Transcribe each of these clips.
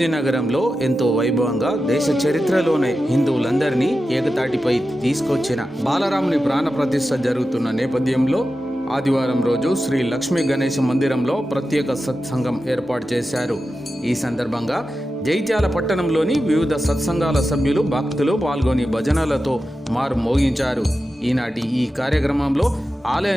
నగరంలో ఎంతో వైభవంగా దేశ చరిత్రలోనే హిందువులందరినీ ఏకతాటిపై తీసుకొచ్చిన బాలరాముని ప్రాణ ప్రతిష్ఠ జరుగుతున్న నేపథ్యంలో ఆదివారం రోజు శ్రీ లక్ష్మీ గణేశ మందిరంలో ప్రత్యేక సత్సంగం ఏర్పాటు చేశారు. ఈ సందర్భంగా జైత్యాల పట్టణంలోని వివిధ సత్సంగాల సభ్యులు భక్తులు పాల్గొని భజనలతో మారు మోగించారు. ఈనాటి ఈ కార్యక్రమంలో ఆలయ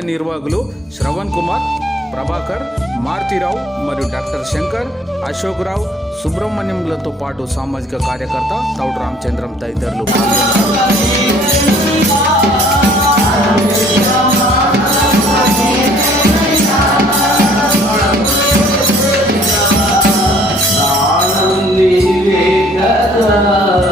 నిర్వాహకులు శ్రవణ్ కుమార్ ప్రభాకర్ మారుతిరావు మరియు డాక్టర్ శంకర్ అశోక్ రావు సుబ్రహ్మణ్యంలతో పాటు సామాజిక కార్యకర్త తౌడు రామచంద్రం తదితరులు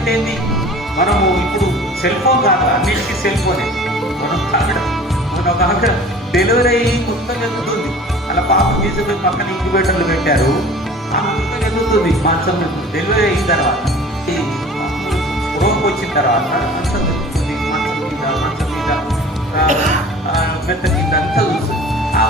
అంటే ఏంది మనము ఇప్పుడు సెల్ ఫోన్ కాదు అన్నిటికీ సెల్ ఫోనే మనం తాగడం మన కాక డెలివరీ అయ్యి కుక్క ఎదుగుతుంది అలా పాప తీసుకుని పక్కన ఇంక్యుబేటర్లు పెట్టారు. ఆ కుక్క ఎదుగుతుంది మాంసం డెలివరీ అయిన తర్వాత. ఈ వచ్చిన తర్వాత మాంసం ఎదుగుతుంది మాంసం మీద మాంసం మీద. మెత్త కింద అంతా చూస్తుంది.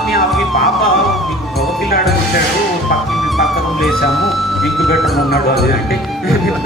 మీ పాప మీకు మగ పిల్లాడు ఉంటాడు పక్క పక్క రూమ్లో వేసాము. ఇంక్యుబేటర్ ఉన్నాడు అది అంటే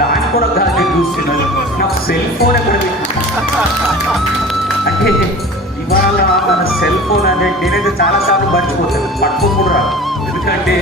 దాన్ని కూడా దాన్ని చూస్తున్నాను. నాకు సెల్ ఫోన్ ఎక్కడ అంటే ఇవాళ మన సెల్ ఫోన్ అంటే నేనైతే చాలాసార్లు మర్చిపోతాను. పట్టుకొని ఎందుకంటే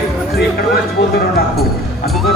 ఎక్కడ మర్చిపోతారో నాకు. అందుకో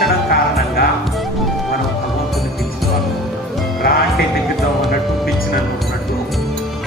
రా కారణంగా మనం భగవంతుని పిలుచుకోవాలి వాళ్ళు రా అంటే దగ్గరలో ఉన్నట్టు పిలిచిన ఉన్నట్టు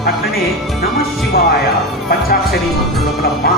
అట్లనే నమ శివాయ పంచాక్షరి మంత్రులు మా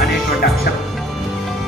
అనేటువంటి అక్షరం.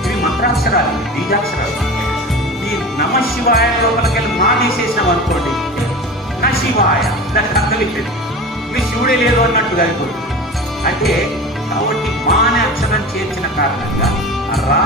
ఇవి మంత్రాక్షరాలు బీజాక్షరాలు. ఈ నమ శివాయ లోపలికి వెళ్ళి మా తీసేసినాం అనుకోండి నా శివాయ దానికి అర్థం ఇచ్చింది ఇది శివుడే లేదు అన్నట్టుగా అయిపోతుంది అంటే కాబట్టి మా అనే అక్షరం చేర్చిన కారణంగా ఆ రా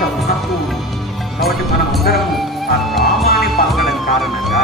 అంత మహత్వం కాబట్టి మనం అందరం ఆ రామాన్ని పలకడం కారణంగా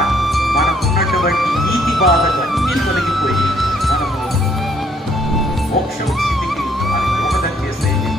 మనకున్నటువంటి నీతి బాధలు అన్నీ తొలగిపోయి మనము మోక్షం స్థితికి మనం దోహదం చేసేది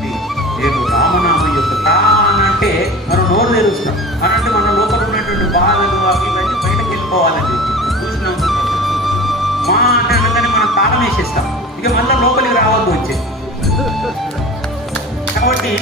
నేను రామనామం యొక్క అని అంటే మనం నోరు తెరుస్తాం. అనంటే మన లోపల ఉన్నటువంటి బాధలు అవి ఇవన్నీ బయటకు వెళ్ళిపోవాలని చెప్పి చూసినాం మా అంటే అనగానే మనం తాళం వేసేస్తాం. ఇక మళ్ళీ లోపలికి రావద్దు వచ్చేది కాబట్టి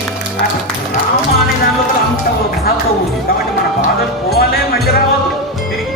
రామ అనే దాని లోపల అంత ఒక ఉంది. కాబట్టి మన బాధలు పోవాలే మళ్ళీ రావద్దు. తిరిగి.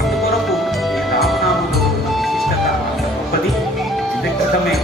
అందుకొరకు ఈ రామనామంలో విశిష్టత గొప్పది విదగ్ధమే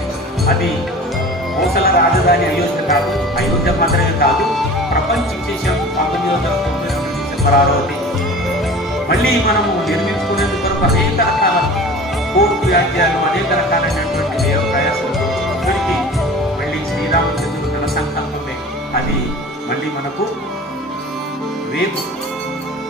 అది కోసల రాజధాని అయోధ్య కాదు. అయోధ్య మాత్రమే కాదు. ప్రపంచ విశేషం పంతొమ్మిది వందల తొంభై రెండు డిసెంబర్ ఆరవ మళ్ళీ మనము నిర్మించుకునేందుకు అనేక రకాల కోర్టు వ్యాజ్యాలు అనేక రకాలైనటువంటి అది మళ్ళీ మనకు రేపు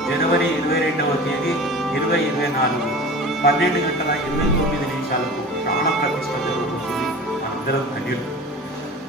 జనవరి ఇరవై రెండవ తేదీ ఇరవై ఇరవై నాలుగు పన్నెండు గంటల ఇరవై తొమ్మిది నిమిషాలకు ప్రాణ ప్రతిష్ట జరుగుతుంది. అందరం ధన్యులు.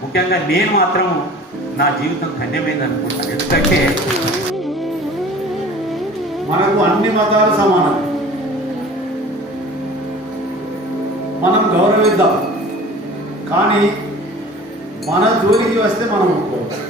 ముఖ్యంగా నేను మాత్రం నా జీవితం ధన్యమైంది అనుకుంటాను. ఎందుకంటే మనకు అన్ని మతాలు సమానం. మనం గౌరవిద్దాం. కానీ మన జోలికి వస్తే మనం ఒప్పుకోవచ్చు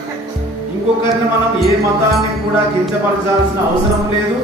ఇంకొకరిని మనం ఏ మతాన్ని కూడా కించపరచాల్సిన అవసరం లేదు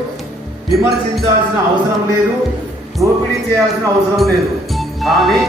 విమర్శించాల్సిన అవసరం లేదు దోపిడీ చేయాల్సిన అవసరం లేదు. కానీ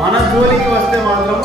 మన జోలికి వస్తే మాత్రం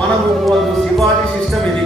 మనకు ఒప్పుకోవద్దు శివాజీ సిస్టమ్ ఇది.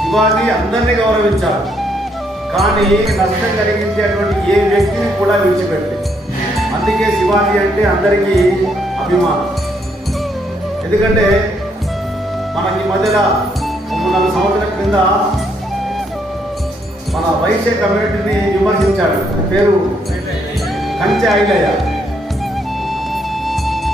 శివాజీ అందరినీ గౌరవించాలి. కానీ నష్టం కలిగించేటువంటి ఏ వ్యక్తిని కూడా విడిచిపెట్టి అందుకే శివాజీ అంటే అందరికీ అభిమానం. ఎందుకంటే మనకి మధ్యలో నాలుగు సంవత్సరాల క్రింద మన వైశ్య కమ్యూనిటీని విమర్శించాడు. పేరు కంచె ఐలయ్య.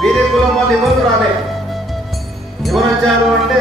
వేరే కులం వాళ్ళు ఎవరు రాలే? ఎవరు వచ్చారు అంటే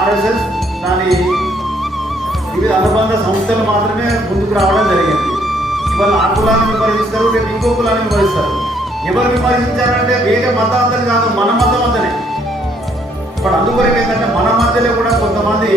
ఆర్ఎస్ఎస్ దాని వివిధ అనుబంధ సంస్థలు మాత్రమే ముందుకు రావడం జరిగింది. ఇవాళ ఆ కులాన్ని విమర్శిస్తారు రేపు ఇంకో కులాన్ని విమర్శిస్తారు. ఎవరు విమర్శించారంటే వేరే మతాంతలు కాదు మన మతం అంతనే. ఇప్పుడు అందుకొరకు ఏంటంటే మన మధ్యలో కూడా కొంతమంది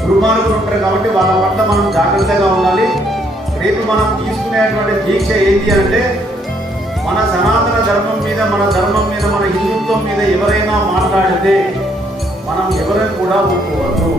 దుర్మార్గులు ఉంటారు కాబట్టి వాళ్ళ పట్ల మనం జాగ్రత్తగా ఉండాలి. రేపు మనం తీసుకునేటువంటి దీక్ష ఏంటి అంటే మన సనాతన ధర్మం మీద మన ధర్మం మీద మన హిందుత్వం మీద ఎవరైనా మాట్లాడితే మనం ఎవరైనా కూడా ఒప్పుకోవద్దు.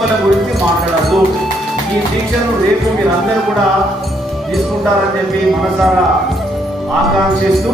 మన గురించి మాట్లాడద్దు. ఈ దీక్షను రేపు మీరందరూ కూడా తీసుకుంటారని చెప్పి మనసారా ఆకాంక్షిస్తూ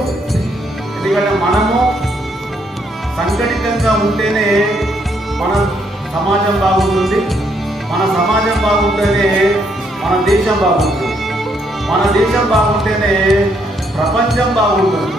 ఎందుకంటే మనము సంఘటితంగా ఉంటేనే మన సమాజం బాగుంటుంది. మన సమాజం బాగుంటేనే మన దేశం బాగుంటుంది. మన దేశం బాగుంటేనే ప్రపంచం బాగుంటుంది.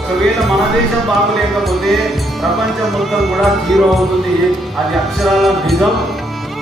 ఒకవేళ మన దేశం బాగులేకపోతే ప్రపంచం మొత్తం కూడా జీరో అవుతుంది. అది అక్షరాల నిజం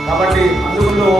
కాబట్టి అందులో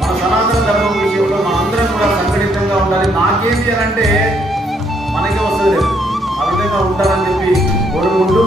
మన సనాతన ధర్మం విషయంలో మనందరం కూడా సంఘటితంగా ఉండాలి. నాకేంటి అని అంటే మనకే వస్తుంది ఆ విధంగా ఉంటారని చెప్పి కోరుకుంటూ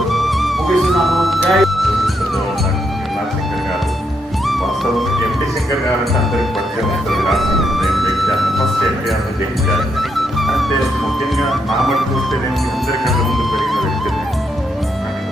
ఎంపీ గారు అందరికి పరిచయం ఉంటుంది రాష్ట్రం నేను జగించాను ఫస్ట్ ఎంపీ అని జగించాను అంటే ముఖ్యంగా నా మటు చూస్తే నేను అందరికంటే ముందు పెరిగిన వ్యక్తిని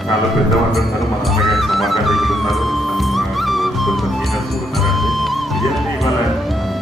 చాలా పెద్దవాళ్ళు ఉన్నారు మన అమ్మగారి సమాధానికులు ఉన్నారు కొంచెం మీనర్స్ ఉన్నారండి ఇవన్నీ ఇవాళ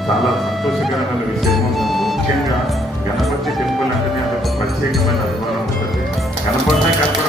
చాలా సంతోషకరమైన విషయము ముఖ్యంగా గణపతి టెంపుల్ అంటేనే అదొక ప్రత్యేకమైన అభిమానం ఉంటుంది గణపతి కనపడంగానే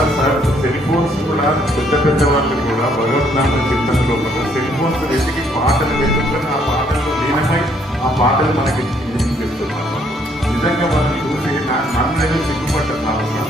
ఈ సార్ సెల్ ఫోన్స్ కూడా పెద్ద పెద్ద వాళ్ళు కూడా భగవద్నామ చింతనలో కూడా సెల్ ఫోన్స్ వెతికి పాటలు వెతుకుని ఆ పాటల్లో లీనమై ఆ పాటలు మనకి వినిపిస్తున్నారు నిజంగా మనం చూసి నన్ను నేను సిగ్గుపడ్డాను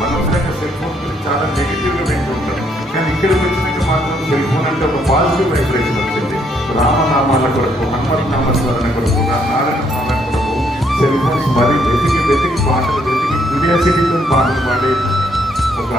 మనం సెల్ ఫోన్ గురించి చాలా నెగిటివ్గా వింటుంటాం కానీ ఇక్కడికి వచ్చినాక మాత్రం సెల్ ఫోన్ అంటే ఒక పాజిటివ్ వైబ్రేషన్ వచ్చింది. రామనామాల కొరకు హనుమత్ స్మరణ కొరకు నారాయణనామాల కొరకు సెల్ ఫోన్స్ మరి వెతికి వెతికి పాటలు వెతికి క్యూరియాసిటీతో పాటలు పాడే ఒక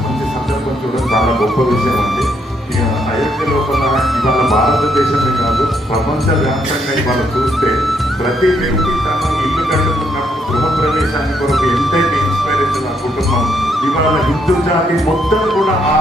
మంచి సందర్భం చూడడం చాలా గొప్ప విషయం అండి. ఇక అయోధ్య లోపల ఇవాళ భారతదేశమే కాదు ప్రపంచవ్యాప్తంగా ఇవాళ చూస్తే ప్రతి వ్యక్తి తన ఇల్లు కట్టుకున్నప్పుడు గృహప్రవేశాన్ని కొరకు ఎంతైతే ఇన్స్పైరేషన్ ఆ కుటుంబం ఇవాళ హిందూ జాతి మొత్తం కూడా ఆ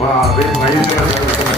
వా- రేపు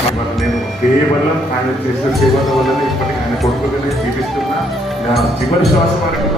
ఇవాళ నేను కేవలం ఆయన చేసిన సేవల వల్లనే ఇప్పటికీ ఆయన కొడుకుగానే జీవిస్తున్నా. చివరి శ్వాస వరకు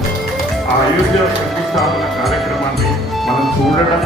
ఆ అయోధ్య ప్రతిష్టాపన కార్యక్రమాన్ని మనం చూడడం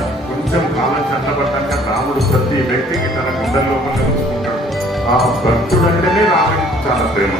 నిత్యం కాలం చట్టబడ్డాక రాముడు ప్రతి వ్యక్తికి తన గుండెల్లో కలుపుకుంటాడు ఆ భక్తుడు అంటేనే రాముడికి చాలా ప్రేమ.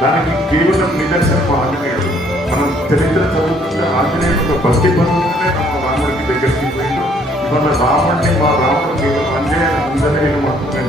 దానికి కేవలం నిదర్శనం ఆంజనేయుడు మనం చరిత్ర చదువుతుంటే ఆంజనేయుడు భక్తి పనులనే మన రాముడికి దగ్గరికి పోయింది ఇవాళ రాముడిని మా రాముడు కేవలం అంజనేయ అంజనేయుడు మాత్రమే